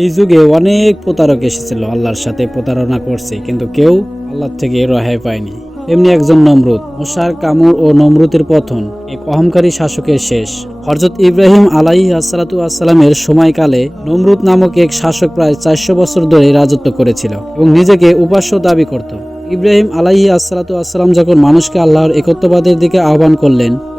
এই যুগে অনেক প্রতারক এসেছিল আল্লাহর সাথে প্রতারণা করছে, কিন্তু কেউ আল্লাহর থেকে রেহাই পায়নি। এমনি একজন নমরুদ, মোশার কামুর ও নমরুদের পথন এক অহংকারী শাসকের শেষ। হরজত ইব্রাহিম আলাহি আসসালাতু আসসালামের সময়কালে নমরুদ নামক এক শাসক প্রায় চারশো বছর ধরে রাজত্ব করেছিল এবং নিজেকে উপাস্য দাবি করত। ইব্রাহিম আলাহি আসসালাতু আসসালাম যখন মানুষকে আল্লাহর একত্ববাদের দিকে আহ্বান করলেন,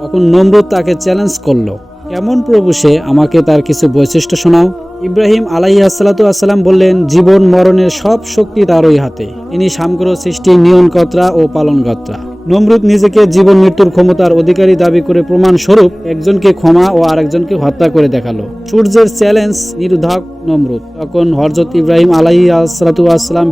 তখন নমরুদ তাকে চ্যালেঞ্জ করল। কেমন প্রভু সে, আমাকে তার কিছু বৈশিষ্ট্য শোনাও। ইব্রাহিম আলাহি আসসালাতু আসসালাম বললেন, জীবন মরণের সব শক্তি তারই হাতে। তিনি সামগ্র সৃষ্টির নিয়নকর্তা ও পালনকর্তা। নমরুদ নিজেকে জীবন মৃত্যুর ক্ষমতার অধিকারী দাবি করে প্রমাণ স্বরূপ একজনকে ক্ষমা ও আরেকজনকে হত্যা করে দেখাল। সূর্যের চ্যালেঞ্জ নিরোধক নমরুদ। তখন হরজত ইব্রাহিম আলাহি আসসালাতু আসসালাম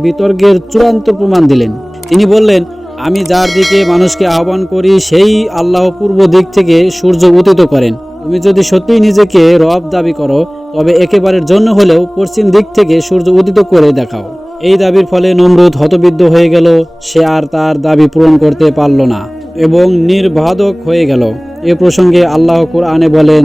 বিতর্কের চূড়ান্ত প্রমাণ দিলেন। তিনি বললেন, আমি যার দিকে মানুষকে আহ্বান করি, সেই আল্লাহ পূর্ব দিক থেকে সূর্য উদিত করেন। তুমি যদি সত্যিই নিজেকে রব দাবি করো, তবে একেবারের জন্য হলেও পশ্চিম দিক থেকে সূর্য উদিত করে দেখাও। এই দাবির ফলে নমরুদ হতবিদ্ধ হয়ে গেল, সে আর তার দাবি পূরণ করতে পারল না এবং নির্বাধক হয়ে গেল। এ প্রসঙ্গে আল্লাহ কোরআনে বলেন,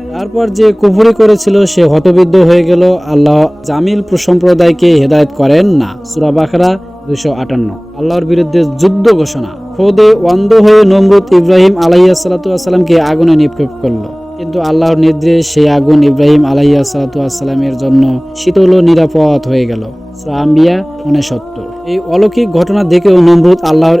তারপর যে কুফরি করেছিল, সে হতবিদ্ধ হয়ে গেল। আল্লাহ জামিল সম্প্রদায়কে হেদায়ত করেন না। সুরা বাখরা দুশো আটান্ন। আল্লাহর বিরুদ্ধে যুদ্ধ ঘোষণা। খোদে অন্ধ হয়ে নমরুদ ইব্রাহিম আলাইয়া সালাতামকে আগুনে নিক্ষেপ করল। কিন্তু আল্লাহর নির্দেশ সেই আগুন ইব্রাহিম আলাইয়া সালাতামের জন্য শীতল ও নিরাপদ হয়ে গেল। সূরা আম্বিয়া উনসত্তর। এই অলৌকিক ঘটনা দেখেও নমরুদ আল্লাহর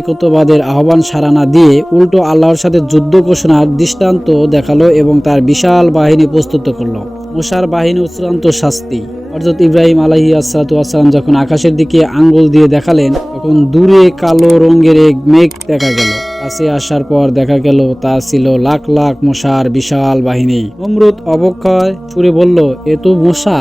একত্ববাদের আহ্বান সাড়া না দিয়ে উল্টো আল্লাহর সাথে যুদ্ধ ঘোষণার দৃষ্টান্ত দেখাল এবং তার বিশাল বাহিনী প্রস্তুত করল। মুসার বাহিনী চূড়ান্ত শাস্তি। হজরত ইব্রাহিম আলাহি আসসালাম যখন আকাশের দিকে আঙ্গুল দিয়ে দেখালেন, তখন দূরে কালো রঙের এক মেঘ দেখা গেল। কাছে আসার পর দেখা গেল, তা ছিল লাখ লাখ মশার বিশাল বাহিনী। নমরুদ অবক্ষয় ছুড়ে বলল, এ তো মশা,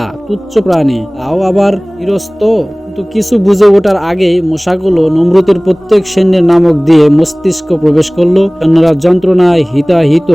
তুচ্ছ প্রাণী। তাও আবার নিরস্ত। কিন্তু কিছু বুঝে ওঠার আগেই মশাগুলো নমরুতের প্রত্যেক সৈন্যের নামক দিয়ে মস্তিষ্ক প্রবেশ করল। সৈন্যরা যন্ত্রণায় হিতাহিত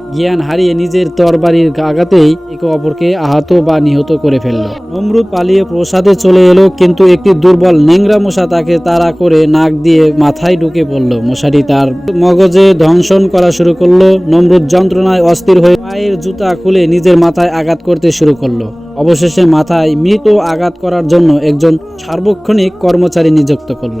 জ্ঞান হারিয়ে নিজের তরবারির আঘাতেই একে অপরকে আহত বা নিহত করে ফেলল। নমরুদ পালিয়ে প্রসাদে চলে এলো, কিন্তু একটি দুর্বল নেংরা মশা তাকে তাড়া করে নাক দিয়ে মাথায় ঢুকে পড়ল। মশাটি তার মগজে দংশন করা শুরু করল। নমরুদ যন্ত্রণায় অস্থির হয়ে পায়ের জুতা খুলে নিজের মাথায় আঘাত করতে শুরু করল। অবশেষে মাথায় মৃত আঘাত করার জন্য একজন সার্বক্ষণিক কর্মচারী নিযুক্ত করল।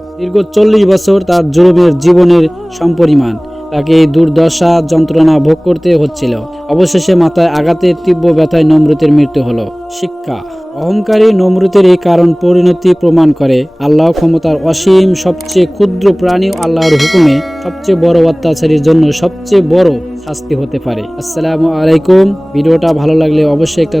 দীর্ঘ চল্লিশ বছর তার জুলুমের জীবনের সম্পরিমাণ। তাকে এই দুর্দশা যন্ত্রণা ভোগ করতে হচ্ছিল। অবশেষে মাথায় আঘাতের তীব্র ব্যথায় নমরুতের মৃত্যু হলো। শিক্ষা। অহংকারী নমরুতের এই কারণ পরিণতি প্রমাণ করে আল্লাহ ক্ষমতার অসীম, সবচেয়ে ক্ষুদ্র প্রাণী আল্লাহর হুকুমে সবচেয়ে বড় অত্যাচারীর জন্য সবচেয়ে বড় শাস্তি হতে পারে। আসসালামু আলাইকুম। ভিডিওটা ভালো লাগলে অবশ্যই একটা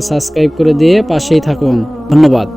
সাবস্ক্রাইব করে দিয়ে পাশেই থাকুন। ধন্যবাদ।